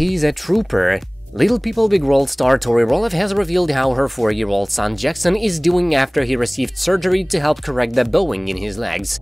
He's a trooper. Little People Big World star Tori Roloff has revealed how her 4-year-old son Jackson is doing after he received surgery to help correct the bowing in his legs.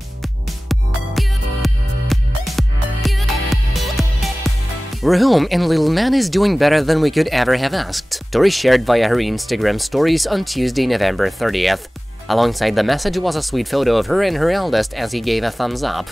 We're home and little man is doing better than we could ever have asked, Tori shared via her Instagram stories on Tuesday, November 30th. Alongside the message was a sweet photo of her and her eldest as he gave a thumbs up.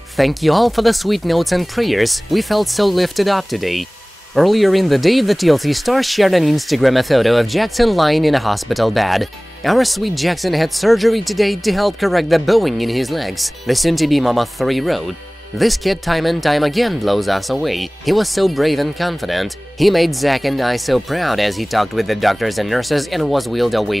Thank you all for the sweet notes and prayers, we felt so lifted up today. Earlier in the day, the TLC star shared on Instagram a photo of Jackson lying in a hospital bed. Our sweet Jackson had surgery today to help correct the bowing in his legs, the soon-to-be Mama 3 wrote. This kid time and time again blows us away. He was so brave and confident. He made Zach and I so proud as he talked with the doctors and nurses and was wheeled away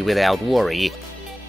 without worry.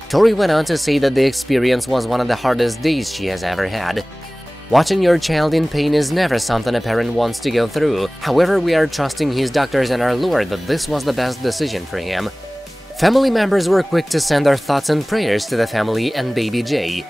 Tori went on to say that the experience was one of the hardest days she has ever had. Watching your child in pain is never something a parent wants to go through, however we are trusting his doctors and our Lord that this was the best decision for him. Family members were quick to send their thoughts and prayers to the family and baby Jay.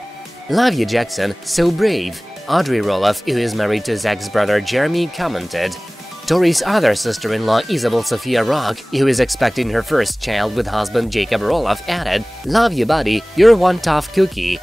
Love you Jackson, so brave, Audrey Roloff, who is married to Zach's brother Jeremy, commented. Tori's other sister-in-law, Isabel Sophia Rock, who is expecting her first child with husband Jacob Roloff, added, Love you buddy, you're one tough cookie.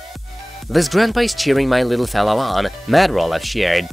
This grandpa is cheering my little fellow on, Matt Roloff shared.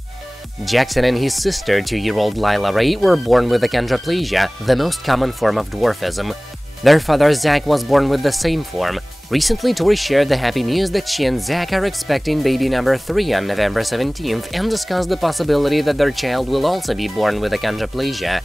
Jackson and his sister, two-year-old Lilah Ray, were born with achondroplasia, the most common form of dwarfism. Their father Zach was born with the same form. Recently, Tori shared the happy news that she and Zach are expecting baby number 3 on November 17th and discussed the possibility that their child will also be born with achondroplasia.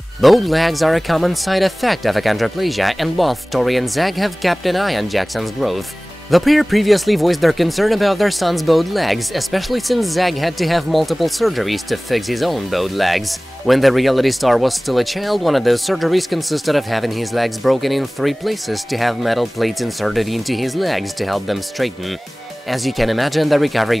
Bowed legs are a common side effect of achondroplasia, and both Tori and Zach have kept an eye on Jackson's growth. The pair previously voiced their concern about their son's bowed legs, especially since Zach had to have multiple surgeries to fix his own bowed legs. When the reality star was still a child, one of those surgeries consisted of having his legs broken in three places to have metal plates inserted into his legs to help them straighten. As you can imagine, the recovery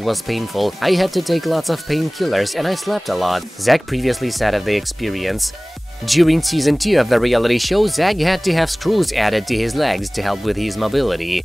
was painful. I had to take lots of painkillers and I slept a lot, Zach previously said of the experience. During season 2 of the reality show, Zach had to have screws added to his legs to help with his mobility.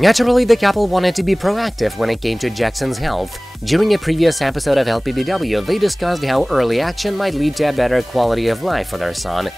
Naturally, the couple wanted to be proactive when it came to Jackson's health. During a previous episode of LPBW, they discussed how early action might lead to a better quality of life for their son.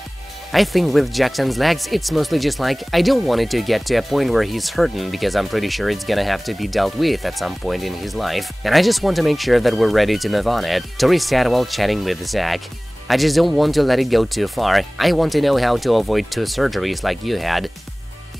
I think with Jackson's legs, it's mostly just like, I don't want it to get to a point where he's hurting because I'm pretty sure it's gonna have to be dealt with at some point in his life, and I just want to make sure that we're ready to move on it, Tori said while chatting with Zach. I just don't want to let it go too far, I want to know how to avoid two surgeries like you had.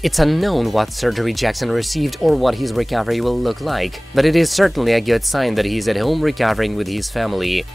It's unknown what surgery Jackson received or what his recovery will look like, but it is certainly a good sign that he's at home recovering with his family.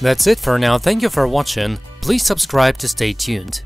That's it for now, thank you for watching, please subscribe to stay tuned.